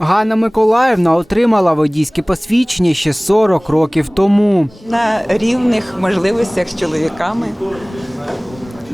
Ганна Миколаївна отримала водійське посвідчення ще 40 років тому. на рівних можливостях з чоловіками.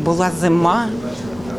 Була зима,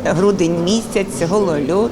грудень місяць, голольот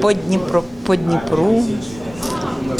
по Дніпру, по Дніпру,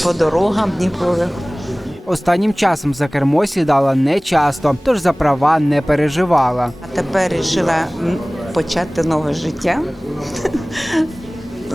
по дорогам Дніпрових. Останнім часом за кермо сідала не часто, тож за права не переживала. А тепер вирішила почати нове життя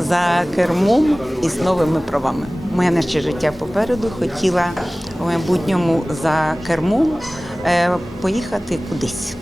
за кермом і з новими правами. У мене ще життя попереду. Хотіла в майбутньому за кермом е, поїхати кудись.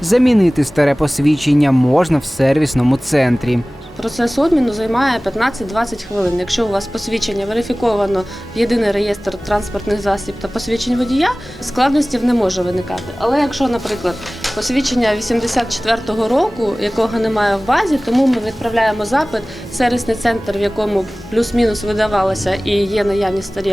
Замінити старе посвідчення можна в сервісному центрі. Процес обміну займає 15-20 хвилин. Якщо у вас посвідчення верифіковано в єдиний реєстр транспортних засіб та посвідчень водія, складностів не може виникати. Але якщо, наприклад, посвідчення 84-го року, якого немає в базі, тому ми відправляємо запит в сервісний центр, в якому плюс-мінус видавалося і є наявні старі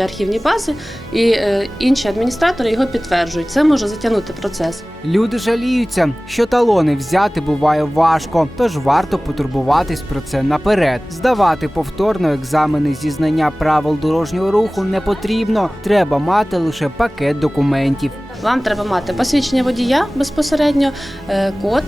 архівні бази, і е, інші адміністратори його підтверджують. Це може затягнути процес. Люди жаліються, що талони взяти буває важко, тож варто потурбуватись про це наперед. Здавати повторно екзамени зі знання правил дорожнього руху не потрібно. Треба мати лише пакет документів. Вам треба мати посвідчення водія безпосередньо, е, код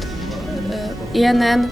е, ІНН,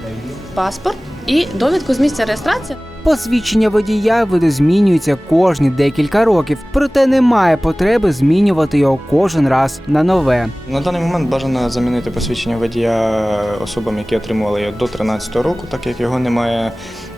паспорт і довідку з місця реєстрації. Посвідчення водія видозмінюється кожні декілька років, проте немає потреби змінювати його кожен раз на нове. На даний момент бажано замінити посвідчення водія особам, які отримували його до 13 року, так як його немає.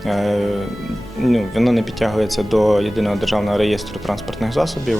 е, Ну, воно не підтягується до єдиного державного реєстру транспортних засобів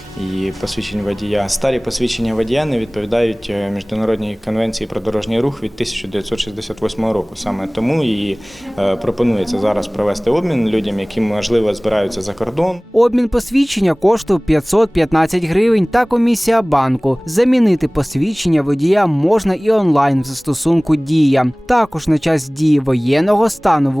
і посвідчень водія. Старі посвідчення водія не відповідають е, міжнародній конвенції про дорожній рух від 1968 року. Саме тому і е, пропонується зараз провести обмін людям, які можливо збираються за кордон. Обмін посвідчення коштує 515 гривень та комісія банку. Замінити посвідчення водія можна і онлайн в застосунку Дія. Також на час дії воєнного стану в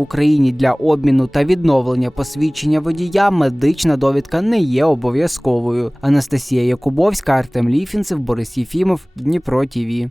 Україні для обміну та відновлення посвідчення водія медична довідка не є обов'язковою. Анастасія Якубовська, Артем Ліфінцев, Борис Єфімов, Дніпро ТІВІ.